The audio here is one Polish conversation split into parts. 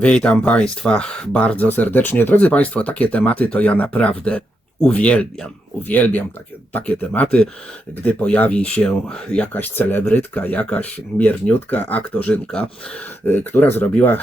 Witam Państwa bardzo serdecznie. Drodzy Państwo, takie tematy to ja naprawdę uwielbiam. Uwielbiam takie, takie tematy, gdy pojawi się jakaś celebrytka, jakaś mierniutka aktorzynka, y, która zrobiła y,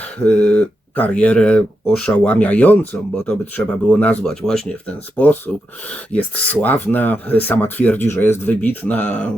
karierę oszałamiającą, bo to by trzeba było nazwać właśnie w ten sposób. Jest sławna, sama twierdzi, że jest wybitna.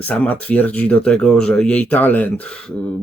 Sama twierdzi do tego, że jej talent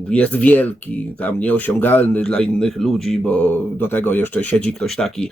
y, jest wielki, tam nieosiągalny dla innych ludzi, bo do tego jeszcze siedzi ktoś taki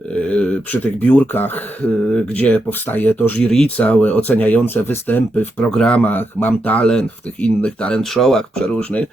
y, przy tych biurkach, y, gdzie powstaje to jury całe oceniające występy w programach Mam Talent, w tych innych talent showach przeróżnych.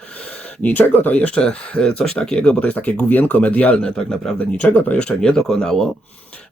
Niczego to jeszcze coś takiego, bo to jest takie główienko medialne tak naprawdę, niczego to jeszcze nie dokonało.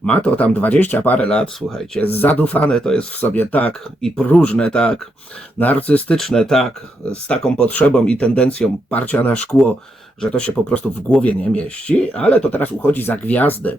Ma to tam dwadzieścia parę lat, słuchajcie, zadufane to jest w sobie tak i próżne tak, narcystyczne tak, z taką potrzebą i tendencją parcia na szkło, że to się po prostu w głowie nie mieści, ale to teraz uchodzi za gwiazdę.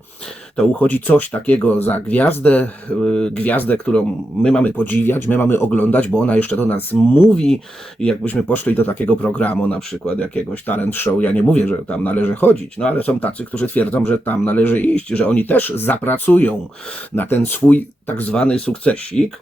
To uchodzi coś takiego za gwiazdę, yy, gwiazdę, którą my mamy podziwiać, my mamy oglądać, bo ona jeszcze do nas mówi. I jakbyśmy poszli do takiego programu, na przykład jakiegoś talent show, ja nie mówię, że tam należy chodzić, no ale są tacy, którzy twierdzą, że tam należy iść, że oni też zapracują na ten swój tak zwany sukcesik,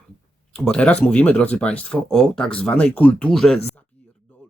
bo teraz mówimy, drodzy Państwo, o tak zwanej kulturze zapierdolu.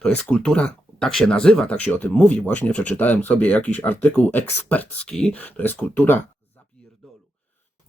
To jest kultura, tak się nazywa, tak się o tym mówi. Właśnie przeczytałem sobie jakiś artykuł ekspercki. To jest kultura zapierdolu.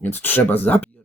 Więc trzeba zapierdalać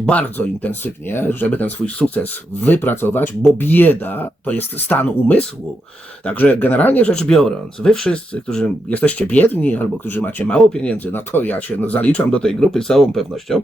bardzo intensywnie, żeby ten swój sukces wypracować, bo bieda to jest stan umysłu. Także generalnie rzecz biorąc, wy wszyscy, którzy jesteście biedni albo którzy macie mało pieniędzy, no to ja się no, zaliczam do tej grupy z całą pewnością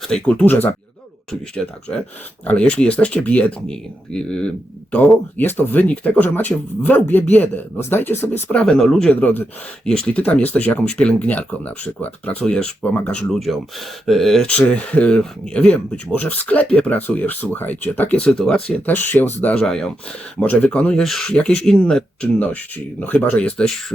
w tej kulturze zapierdolu oczywiście także, ale jeśli jesteście biedni, yy, to jest to wynik tego, że macie we łbie biedę. No zdajcie sobie sprawę, no ludzie drodzy, jeśli ty tam jesteś jakąś pielęgniarką na przykład, pracujesz, pomagasz ludziom, yy, czy yy, nie wiem, być może w sklepie pracujesz, słuchajcie, takie sytuacje też się zdarzają. Może wykonujesz jakieś inne czynności, no chyba, że jesteś,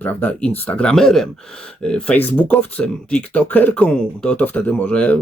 prawda, instagramerem, facebookowcem, tiktokerką, to, to wtedy może,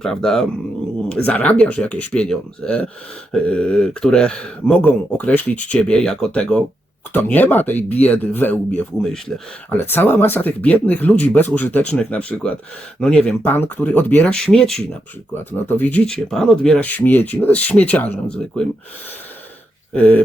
prawda, mm, zarabiasz jakieś pieniądze, yy, które mogą określić ciebie jako tego, kto nie ma tej biedy we łbie w umyśle, ale cała masa tych biednych ludzi bezużytecznych na przykład, no nie wiem, pan, który odbiera śmieci na przykład, no to widzicie, pan odbiera śmieci, no to jest śmieciarzem zwykłym,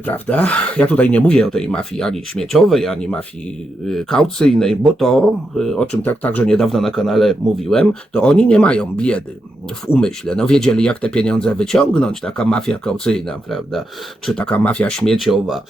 prawda? Ja tutaj nie mówię o tej mafii ani śmieciowej, ani mafii yy, kaucyjnej, bo to, yy, o czym tak, także niedawno na kanale mówiłem, to oni nie mają biedy w umyśle. No wiedzieli, jak te pieniądze wyciągnąć, taka mafia kaucyjna, prawda? Czy taka mafia śmieciowa.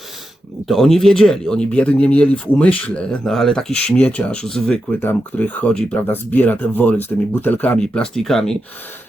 To oni wiedzieli, oni biedy nie mieli w umyśle, no ale taki śmieciarz zwykły tam, który chodzi, prawda, zbiera te wory z tymi butelkami, plastikami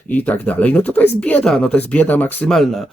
i tak dalej, no to to jest bieda, no to jest bieda maksymalna.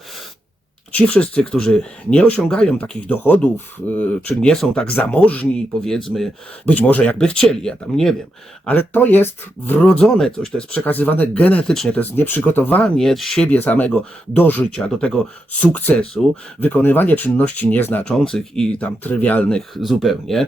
Ci wszyscy, którzy nie osiągają takich dochodów, y, czy nie są tak zamożni, powiedzmy, być może jakby chcieli, ja tam nie wiem, ale to jest wrodzone coś, to jest przekazywane genetycznie, to jest nieprzygotowanie siebie samego do życia, do tego sukcesu, wykonywanie czynności nieznaczących i tam trywialnych zupełnie.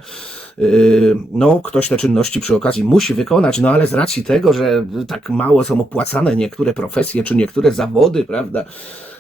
Y, No, ktoś te czynności przy okazji musi wykonać, no ale z racji tego, że tak mało są opłacane niektóre profesje, czy niektóre zawody, prawda,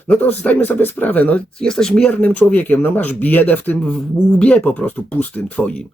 no to zdajmy sobie sprawę, no jesteś miernym człowiekiem, no masz biedę w tym łbie po prostu pustym twoim.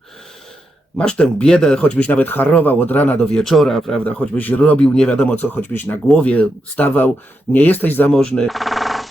Masz tę biedę, choćbyś nawet harował od rana do wieczora, prawda, choćbyś robił nie wiadomo co, choćbyś na głowie stawał, nie jesteś zamożny,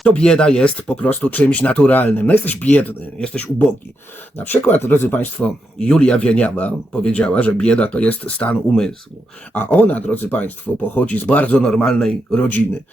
to bieda jest po prostu czymś naturalnym. No jesteś biedny, jesteś ubogi. Na przykład, drodzy Państwo, Julia Wieniawa powiedziała, że bieda to jest stan umysłu. A ona, drodzy Państwo, pochodzi z bardzo normalnej rodziny.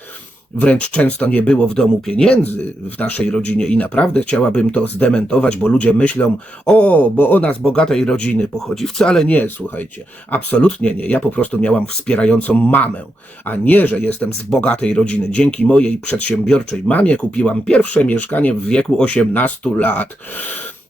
Wręcz często nie było w domu pieniędzy w naszej rodzinie i naprawdę chciałabym to zdementować, bo ludzie myślą, o, bo ona z bogatej rodziny pochodzi. Wcale nie, słuchajcie. Absolutnie nie. Ja po prostu miałam wspierającą mamę, a nie, że jestem z bogatej rodziny. Dzięki mojej przedsiębiorczej mamie kupiłam pierwsze mieszkanie w wieku 18 lat.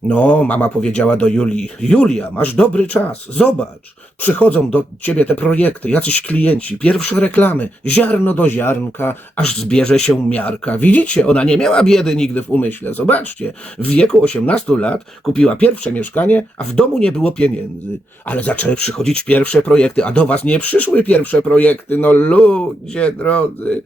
No, mama powiedziała do Julii, Julia, masz dobry czas, zobacz, przychodzą do ciebie te projekty, jacyś klienci, pierwsze reklamy, ziarno do ziarnka, aż zbierze się miarka. Widzicie, ona nie miała biedy nigdy w umyśle, zobaczcie, w wieku 18 lat kupiła pierwsze mieszkanie, a w domu nie było pieniędzy, ale zaczęły przychodzić pierwsze projekty, a do was nie przyszły pierwsze projekty, no ludzie drodzy.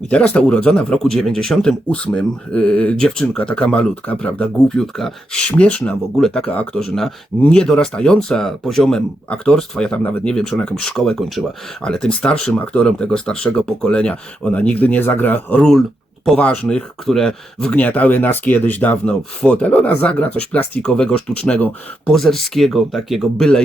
I teraz ta urodzona w roku 98 yy, dziewczynka, taka malutka, prawda, głupiutka, śmieszna w ogóle taka aktorzyna, niedorastająca poziomem aktorstwa. Ja tam nawet nie wiem, czy ona jakąś szkołę kończyła, ale tym starszym aktorem tego starszego pokolenia ona nigdy nie zagra ról poważnych, które wgniatały nas kiedyś dawno w fotel. Ona zagra coś plastikowego, sztucznego, pozerskiego, takiego byle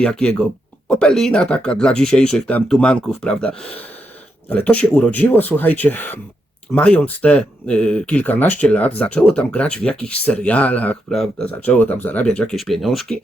jakiego. Popelina taka dla dzisiejszych tam tumanków, prawda? Ale to się urodziło, słuchajcie, mając te y, kilkanaście lat, zaczęło tam grać w jakichś serialach, prawda? Zaczęło tam zarabiać jakieś pieniążki.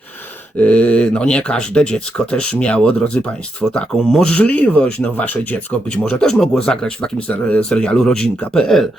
Y, no nie każde dziecko też miało, drodzy Państwo, taką możliwość. No wasze dziecko być może też mogło zagrać w takim ser serialu rodzinka.pl.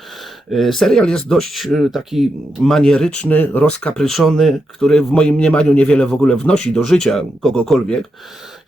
Y, serial jest dość taki manieryczny, rozkapryszony, który w moim mniemaniu niewiele w ogóle wnosi do życia kogokolwiek.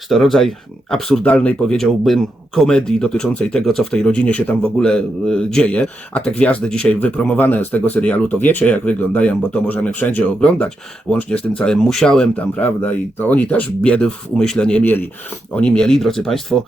Jest to rodzaj absurdalnej, powiedziałbym, komedii dotyczącej tego, co w tej rodzinie się tam w ogóle y, dzieje. A te gwiazdy dzisiaj wypromowane z tego serialu, to wiecie, jak wyglądają, bo to możemy wszędzie oglądać, łącznie z tym całym musiałem tam, prawda? I to oni też biedy w umyśle nie mieli. Oni mieli, drodzy Państwo,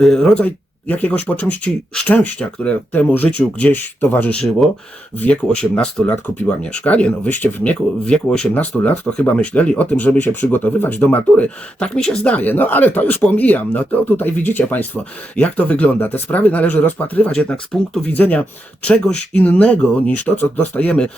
y, rodzaj jakiegoś po części szczęścia, które temu życiu gdzieś towarzyszyło. W wieku 18 lat kupiła mieszkanie. No wyście w wieku, w wieku 18 lat to chyba myśleli o tym, żeby się przygotowywać do matury. Tak mi się zdaje. No ale to już pomijam. No to tutaj widzicie Państwo, jak to wygląda. Te sprawy należy rozpatrywać jednak z punktu widzenia czegoś innego niż to, co dostajemy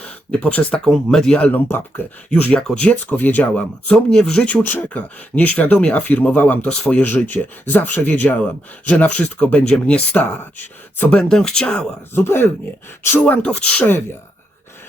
poprzez taką medialną papkę. Już jako dziecko wiedziałam, co mnie w życiu czeka. Nieświadomie afirmowałam to swoje życie. Zawsze wiedziałam, że na wszystko będzie mnie stać, co będę chciała, zupełnie. Czułam to w trzewiach.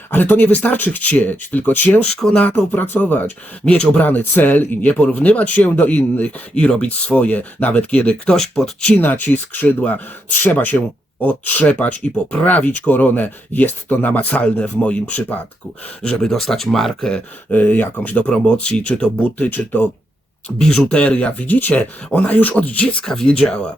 Ale to nie wystarczy chcieć, tylko ciężko na to pracować, mieć obrany cel i nie porównywać się do innych i robić swoje. Nawet kiedy ktoś podcina ci skrzydła, trzeba się otrzepać i poprawić koronę. Jest to namacalne w moim przypadku. Żeby dostać markę y, jakąś do promocji, czy to buty, czy to biżuteria, widzicie, ona już od dziecka wiedziała,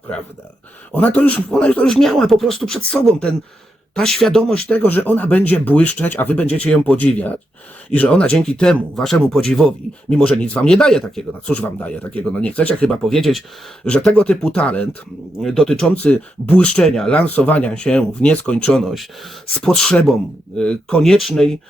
prawda? Ona to już, ona to już miała po prostu przed sobą ten, ta świadomość tego, że ona będzie błyszczeć, a wy będziecie ją podziwiać i że ona dzięki temu, waszemu podziwowi, mimo że nic wam nie daje takiego, no cóż wam daje takiego, no nie chcecie chyba powiedzieć, że tego typu talent dotyczący błyszczenia, lansowania się w nieskończoność z potrzebą y, koniecznej,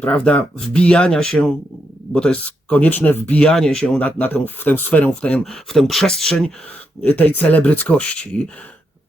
prawda, wbijania się, bo to jest konieczne wbijanie się na, na tę, w tę sferę, w tę, w tę przestrzeń y, tej celebryckości,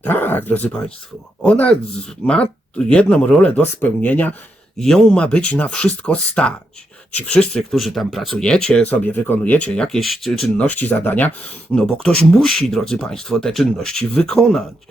tak, drodzy Państwo. Ona ma jedną rolę do spełnienia. Ją ma być na wszystko stać. Ci wszyscy, którzy tam pracujecie, sobie wykonujecie jakieś czy- czynności, zadania, no bo ktoś musi, drodzy Państwo, te czynności wykonać.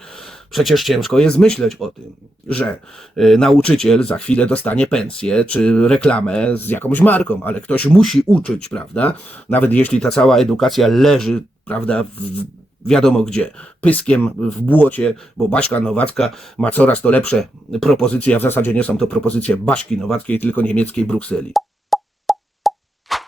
Przecież ciężko jest myśleć o tym, że y, nauczyciel za chwilę dostanie pensję czy reklamę z jakąś marką, ale ktoś musi uczyć, prawda? Nawet jeśli ta cała edukacja leży, prawda, w, wiadomo gdzie, pyskiem w błocie, bo Baśka Nowacka ma coraz to lepsze propozycje, a w zasadzie nie są to propozycje Baśki Nowackiej, tylko niemieckiej Brukseli.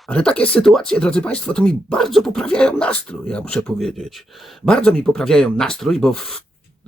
Ale takie sytuacje, drodzy Państwo, to mi bardzo poprawiają nastrój, ja muszę powiedzieć. Bardzo mi poprawiają nastrój, bo w,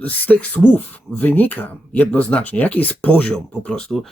z tych słów wynika jednoznacznie, jaki jest poziom po prostu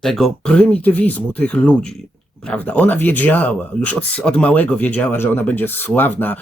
tego prymitywizmu tych ludzi. Prawda? Ona wiedziała, już od, od małego wiedziała, że ona będzie sławna,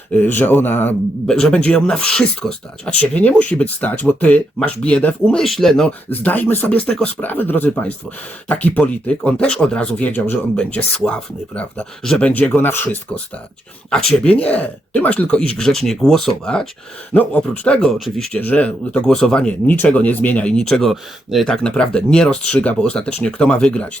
y, że ona, że będzie ją na wszystko stać. A ciebie nie musi być stać, bo ty masz biedę w umyśle. No, zdajmy sobie z tego sprawę, drodzy Państwo. Taki polityk, on też od razu wiedział, że on będzie sławny, prawda? Że będzie go na wszystko stać. A ciebie nie. Ty masz tylko iść grzecznie głosować. No, oprócz tego oczywiście, że to głosowanie niczego nie zmienia i niczego e, tak naprawdę nie rozstrzyga, bo ostatecznie kto ma wygrać,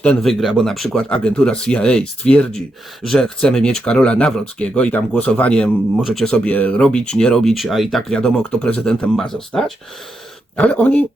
ten wygra, bo na przykład agentura CIA stwierdzi, że chcemy mieć Karola Nawrockiego i tam głosowanie możecie sobie robić, nie robić, a i tak wiadomo, kto prezydentem ma zostać. Ale oni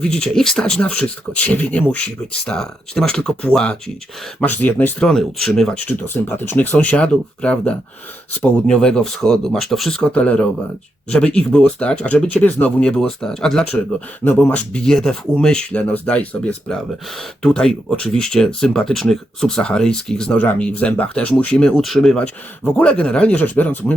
Widzicie, ich stać na wszystko. Ciebie nie musi być stać. Ty masz tylko płacić. Masz z jednej strony utrzymywać czy to sympatycznych sąsiadów, prawda? Z południowego wschodu. Masz to wszystko tolerować. Żeby ich było stać, a żeby ciebie znowu nie było stać. A dlaczego? No bo masz biedę w umyśle, no zdaj sobie sprawę. Tutaj oczywiście sympatycznych subsaharyjskich z nożami w zębach też musimy utrzymywać. W ogóle generalnie rzecz biorąc, my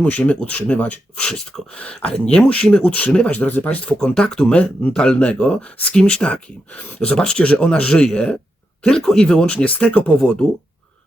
musimy utrzymywać wszystko. Ale nie musimy utrzymywać, drodzy Państwo, kontaktu mentalnego z kimś takim. Zobaczcie, że ona żyje tylko i wyłącznie z tego powodu,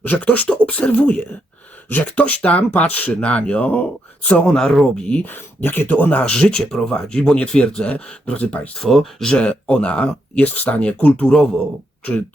że ktoś to obserwuje. Że ktoś tam patrzy na nią, co ona robi, jakie to ona życie prowadzi, bo nie twierdzę, drodzy Państwo, że ona jest w stanie kulturowo czy y,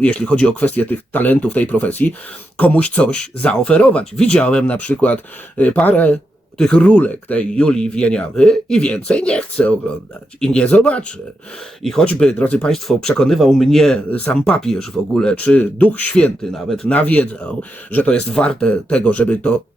jeśli chodzi o kwestię tych talentów tej profesji, komuś coś zaoferować. Widziałem na przykład y, parę tych rulek tej Julii Wieniawy i więcej nie chcę oglądać i nie zobaczę. I choćby, drodzy Państwo, przekonywał mnie sam papież w ogóle, czy Duch Święty nawet nawiedzał, że to jest warte tego, żeby to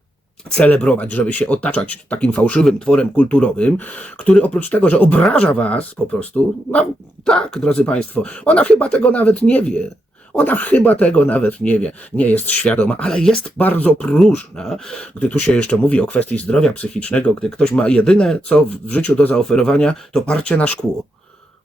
celebrować, żeby się otaczać takim fałszywym tworem kulturowym, który oprócz tego, że obraża was po prostu, no tak, drodzy Państwo, ona chyba tego nawet nie wie. Ona chyba tego nawet nie wie, nie jest świadoma, ale jest bardzo próżna, gdy tu się jeszcze mówi o kwestii zdrowia psychicznego, gdy ktoś ma jedyne, co w życiu do zaoferowania, to parcie na szkło.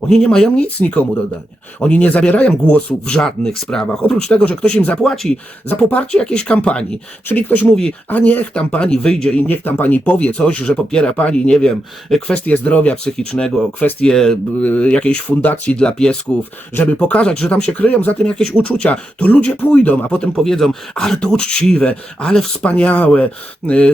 Oni nie mają nic nikomu do dania. Oni nie zabierają głosu w żadnych sprawach, oprócz tego, że ktoś im zapłaci za poparcie jakiejś kampanii. Czyli ktoś mówi, a niech tam pani wyjdzie i niech tam pani powie coś, że popiera pani, nie wiem, kwestie zdrowia psychicznego, kwestie y, jakiejś fundacji dla piesków, żeby pokazać, że tam się kryją za tym jakieś uczucia. To ludzie pójdą, a potem powiedzą, ale to uczciwe, ale wspaniałe, y,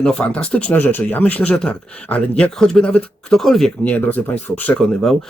no fantastyczne rzeczy. Ja myślę, że tak. Ale jak choćby nawet ktokolwiek mnie, drodzy państwo, przekonywał,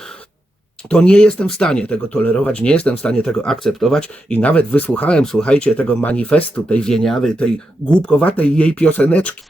to nie jestem w stanie tego tolerować, nie jestem w stanie tego akceptować i nawet wysłuchałem, słuchajcie, tego manifestu, tej wieniawy, tej głupkowatej jej pioseneczki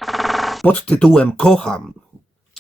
pod tytułem Kocham.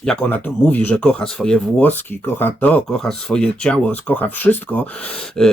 Jak ona to mówi, że kocha swoje włoski, kocha to, kocha swoje ciało, kocha wszystko yy,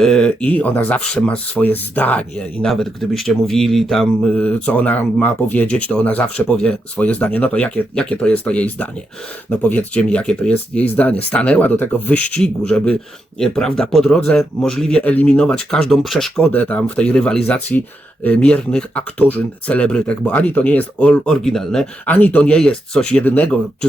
i ona zawsze ma swoje zdanie i nawet gdybyście mówili tam, yy, co ona ma powiedzieć, to ona zawsze powie swoje zdanie. No to jakie, jakie to jest to jej zdanie? No powiedzcie mi, jakie to jest jej zdanie. Stanęła do tego wyścigu, żeby, yy, prawda, po drodze możliwie eliminować każdą przeszkodę tam w tej rywalizacji miernych aktorzyn, celebrytek, bo ani to nie jest or- oryginalne, ani to nie jest coś jedynego czy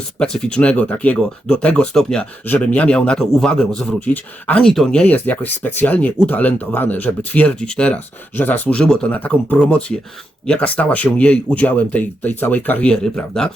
specyficznego takiego do tego stopnia, żebym ja miał na to uwagę zwrócić, ani to nie jest jakoś specjalnie utalentowane, żeby twierdzić teraz, że zasłużyło to na taką promocję, jaka stała się jej udziałem tej, tej całej kariery, prawda?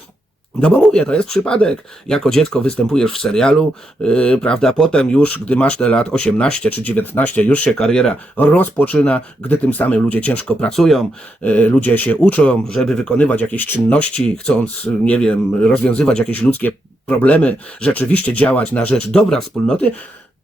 No bo mówię, to jest przypadek. Jako dziecko występujesz w serialu, yy, prawda? Potem już, gdy masz te lat 18 czy 19, już się kariera rozpoczyna, gdy tym samym ludzie ciężko pracują, yy, ludzie się uczą, żeby wykonywać jakieś czynności, chcąc, nie wiem, rozwiązywać jakieś ludzkie problemy, rzeczywiście działać na rzecz dobra wspólnoty,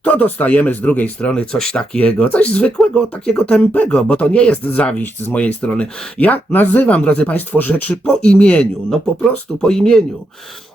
to dostajemy z drugiej strony coś takiego, coś zwykłego, takiego tępego, bo to nie jest zawiść z mojej strony. Ja nazywam, drodzy Państwo, rzeczy po imieniu, no po prostu po imieniu.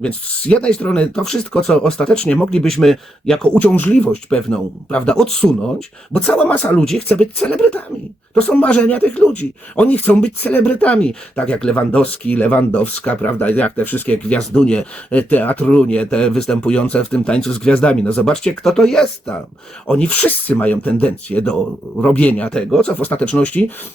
Więc z jednej strony to wszystko, co ostatecznie moglibyśmy jako uciążliwość pewną, prawda, odsunąć, bo cała masa ludzi chce być celebrytami. To są marzenia tych ludzi. Oni chcą być celebrytami. Tak jak Lewandowski, Lewandowska, prawda, jak te wszystkie gwiazdunie, e, teatrunie, te występujące w tym tańcu z gwiazdami. No zobaczcie, kto to jest tam. Oni wszyscy mają tendencję do robienia tego, co w ostateczności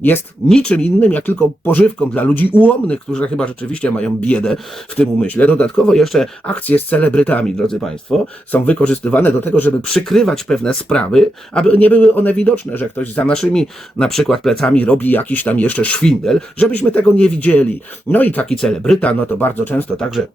jest niczym innym, jak tylko pożywką dla ludzi ułomnych, którzy chyba rzeczywiście mają biedę w tym umyśle. Dodatkowo jeszcze akcje z celebrytami, drodzy Państwo, są wykorzystywane do tego, żeby przykrywać pewne sprawy, aby nie były one widoczne, że ktoś za naszymi na przykład plecami robi jakiś tam jeszcze szwindel, żebyśmy tego nie widzieli. No i taki celebryta, no to bardzo często także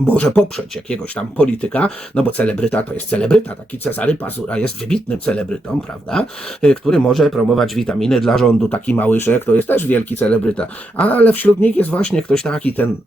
może poprzeć jakiegoś tam polityka, no bo celebryta to jest celebryta, taki Cezary Pazura jest wybitnym celebrytą, prawda, Y, który może promować witaminy dla rządu, taki Małyszek to jest też wielki celebryta, ale wśród nich jest właśnie ktoś taki, ten,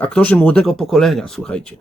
aktorzy młodego pokolenia, słuchajcie.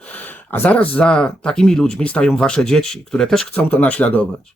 A zaraz za takimi ludźmi stają wasze dzieci, które też chcą to naśladować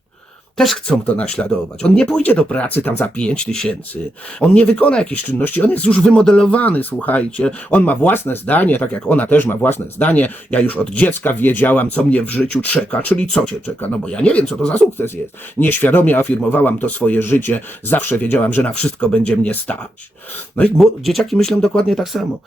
też chcą to naśladować. On nie pójdzie do pracy tam za pięć tysięcy. On nie wykona jakiejś czynności. On jest już wymodelowany, słuchajcie. On ma własne zdanie, tak jak ona też ma własne zdanie. Ja już od dziecka wiedziałam, co mnie w życiu czeka, czyli co cię czeka. No bo ja nie wiem, co to za sukces jest. Nieświadomie afirmowałam to swoje życie. Zawsze wiedziałam, że na wszystko będzie mnie stać. No i dzieciaki myślą dokładnie tak samo.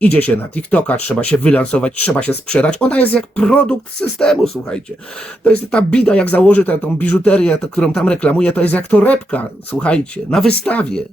Idzie się na TikToka, trzeba się wylansować, trzeba się sprzedać. Ona jest jak produkt systemu, słuchajcie. To jest ta bida, jak założy tę biżuterię, to, którą tam reklamuje, to jest jak torebka, słuchajcie, na wystawie.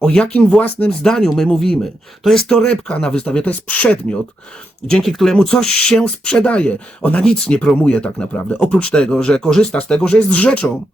O jakim własnym zdaniu my mówimy? To jest torebka na wystawie, to jest przedmiot, dzięki któremu coś się sprzedaje. Ona nic nie promuje tak naprawdę, oprócz tego, że korzysta z tego, że jest rzeczą,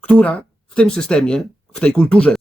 która w tym systemie, w tej kulturze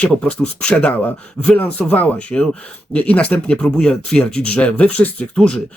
się po prostu sprzedała, wylansowała się i następnie próbuje twierdzić, że wy wszyscy, którzy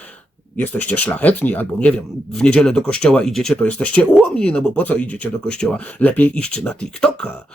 jesteście szlachetni, albo nie wiem, w niedzielę do kościoła idziecie, to jesteście ułomni, no bo po co idziecie do kościoła? Lepiej iść na TikToka.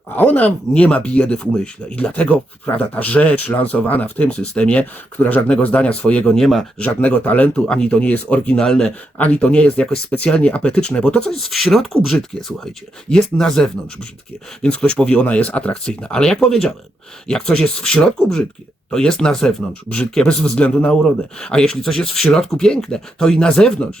A ona nie ma biedy w umyśle i dlatego, prawda, ta rzecz lansowana w tym systemie, która żadnego zdania swojego nie ma, żadnego talentu, ani to nie jest oryginalne, ani to nie jest jakoś specjalnie apetyczne, bo to, co jest w środku brzydkie, słuchajcie, jest na zewnątrz brzydkie. Więc ktoś powie, ona jest atrakcyjna. Ale jak powiedziałem, jak coś jest w środku brzydkie, to jest na zewnątrz brzydkie bez względu na urodę. A jeśli coś jest w środku piękne, to i na zewnątrz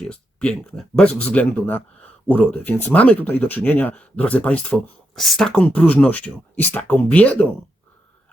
jest piękne, bez względu na urodę. Więc mamy tutaj do czynienia, drodzy Państwo, z taką próżnością i z taką biedą,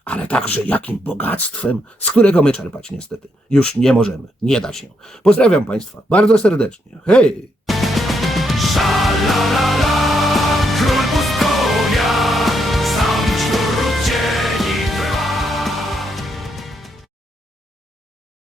ale także jakim bogactwem, z którego my czerpać niestety już nie możemy. Nie da się. Pozdrawiam Państwa bardzo serdecznie. Hej!